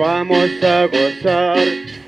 vamos a gozar,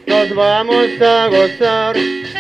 nos vamos a gozar,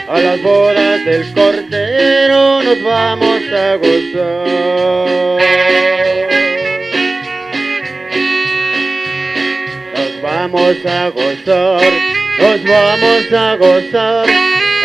a las bodas del Cordero nos vamos a gozar. Nos vamos a gozar, nos vamos a gozar,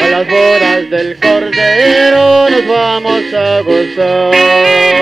a las bodas del Cordero nos vamos a gozar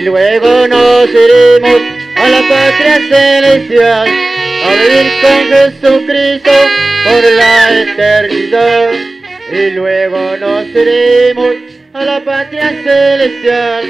y luego nos iremos a la patria celestial a vivir con Jesucristo por la eternidad y luego nos iremos a la patria celestial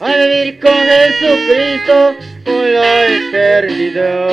a vivir con Jesucristo por la eternidad.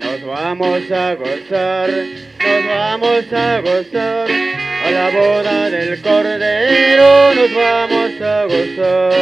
Nos vamos a gozar, nos vamos a gozar la boda del Cordero nos vamos a gozar.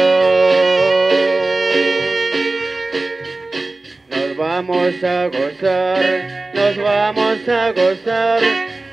Nos vamos a gozar, nos vamos a gozar,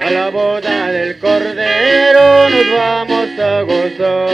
a la boda del Cordero nos vamos a gozar.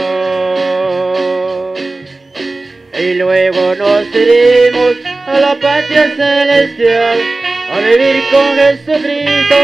Y luego nos iremos a la patria celestial, a vivir con Jesucristo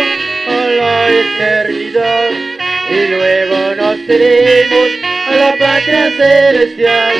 a la eternidad y luego nos iremos a la patria celestial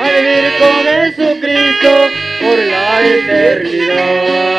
a vivir con Jesucristo por la eternidad.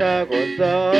a gozar,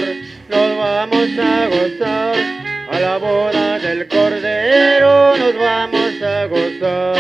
nos vamos a gozar, a la boda del Cordero nos vamos a gozar.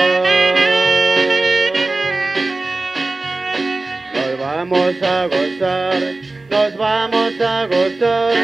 Nos vamos a gozar, nos vamos a gozar,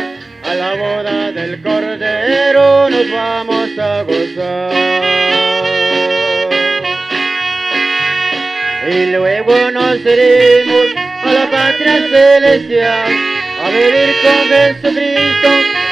a la boda del Cordero nos vamos a gozar. Y luego nos iremos a la patria celestial a vivir con Jesucristo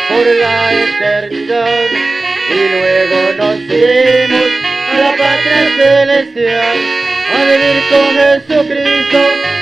por la eternidad y luego nos iremos a la patria celestial a vivir con Jesucristo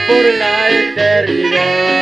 por la eternidad.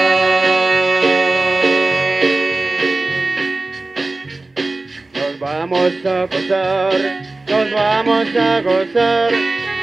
Nos vamos a gozar, nos vamos a gozar,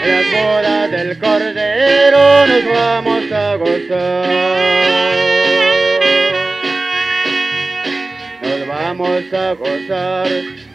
en las bodas del Cordero nos vamos a gozar vamos a gozar,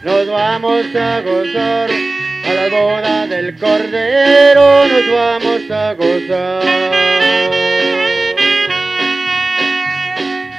nos vamos a gozar, a la boda del Cordero nos vamos a gozar.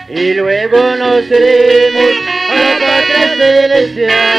Y luego nos iremos a la patria celestial,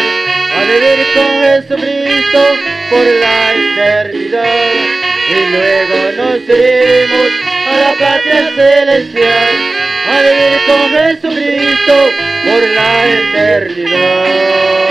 a vivir con Jesucristo por la eternidad. Y luego nos iremos a la patria celestial, a vivir con Jesucristo por la eternidad.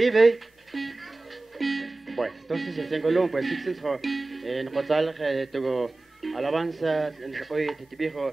Vive? Bueno, entonces el Sengolón, pues sí, en Jotzal, tuvo alabanza, en Joy, Titibijo,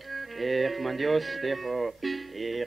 Juan Dios, dejo,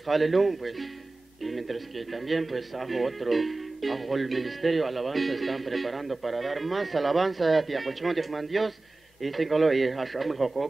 Jalelún, pues, y mientras que también, pues, hago otro, hago el ministerio, alabanza, están preparando para dar más alabanza, Tia Jochón, Juan Dios, y Sengolón, y Hasham Hokok.